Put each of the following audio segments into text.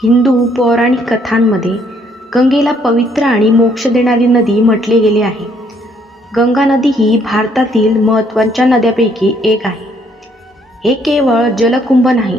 हिंदू पौराणिक कथांमध्ये गंगेला पवित्र आणि मोक्ष देणारी नदी म्हटले गेले आहे. गंगा नदी ही भारतातील महत्त्वाच्या नद्यांपैकी एक आहे. हे केवळ जलकुंभ नाही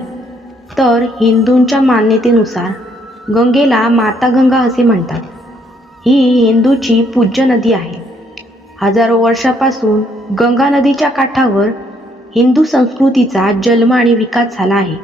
तर हिंदूंच्या मान्यतेनुसार गंगेला माता गंगा असे म्हणतात. ही हिंदूची पूज्य नदी आहे. हजारो वर्षापासून गंगा नदीच्या काठावर हिंदू संस्कृतीचा जन्म आणि विकास झाला आहे.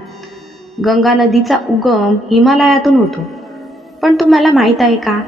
गंगा नदीचा उगम हिमालयातून होतो. पण तुम्हाला माहीत आहे का?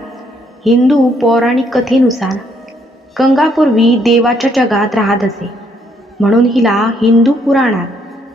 हिंदू पौराणिक कथेनुसार गंगापूर्वी देवाच्या जगात राहत असे. म्हणून हिला हिंदू पुराणात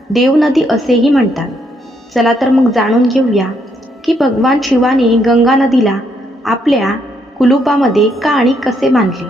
देवनदी असेही म्हणतात. चला तर मग जाणून घेऊया की भगवान शिवाने गंगा नदीला आपल्या कुलुपामध्ये का आणि कसे बांधले?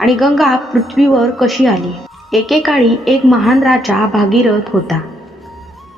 आणि गंगा पृथ्वीवर कशी आली? एकेकाळी एक महान राजा भागीरथ होता.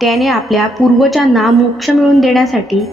त्याने आपल्या पूर्वजांना मोक्ष मिळवून देण्यासाठी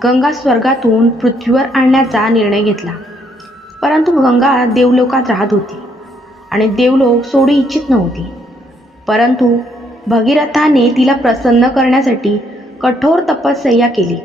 गंगा स्वर्गातून पृथ्वीवर आणण्याचा निर्णय घेतला. परंतु गंगा देवलोकात राहत होती आणि देवलोक सोडू इच्छित नव्हती. परंतु भगीरथाने तिला प्रसन्न करण्यासाठी कठोर तपस्या केली.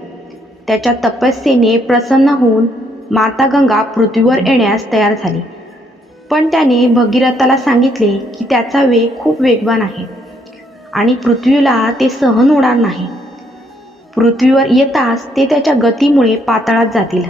त्याच्या तपस्येने प्रसन्न होऊन माता गंगा पृथ्वीवर येण्यास तयार झाली. पण त्याने भगीरथाला सांगितले की त्याचा वेग खूप वेगवान आहे. आणि पृथ्वीला ते सहन होणार नाही. पृथ्वीवर येताच ते त्याच्या गतीमुळे पाताळात जातील.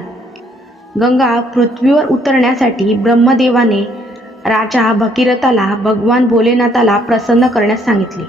गंगा पृथ्वीवर उतरण्यासाठी ब्रह्मदेवाने राजा भगीरथाला भगवान भोलेनाथाला प्रसन्न करण्यास सांगितले.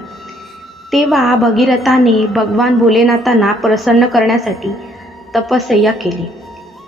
तेव्हा भगीरथाने भगवान भोलेनाथांना प्रसन्न करण्यासाठी तपस्या केली.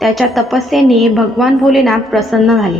त्याच्या तपस्येने भगवान भोलेनाथ प्रसन्न झाले.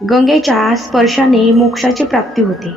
गंगेच्या स्पर्शाने मोक्षाची प्राप्ती होते.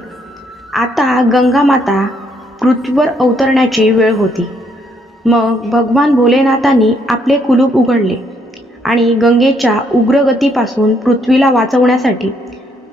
आता गंगा माता पृथ्वीवर अवतरण्याची वेळ होती. मग भगवान भोलेनाथांनी आपले कुलूप उघडले आणि गंगेच्या उग्रगतीपासून पृथ्वीला वाचवण्यासाठी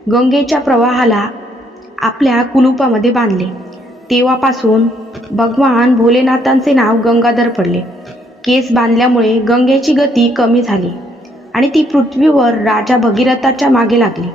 गंगेच्या प्रवाहाला आपल्या कुलूपामध्ये बांधले. तेव्हापासून भगवान भोलेनाथांचे नाव गंगाधर पडले. केस बांधल्यामुळे गंगेची गती कमी झाली आणि ती पृथ्वीवर राजा भगीरथाच्या मागे लागली.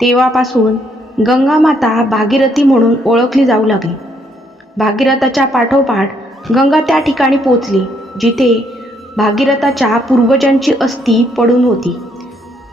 तेव्हापासून गंगामाता भागीरथी म्हणून ओळखली जाऊ लागली. भागीरथाच्या पाठोपाठ गंगा त्या ठिकाणी पोचली जिथे भागीरथाच्या पूर्वजांची अस्थी पडून होती.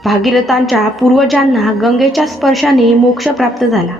भागीरथांच्या पूर्वजांना गंगेच्या स्पर्शाने मोक्ष प्राप्त झाला.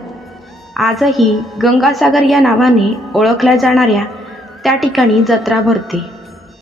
आजही गंगासागर या नावाने ओळखल्या जाणाऱ्या त्या ठिकाणी जत्रा भरते.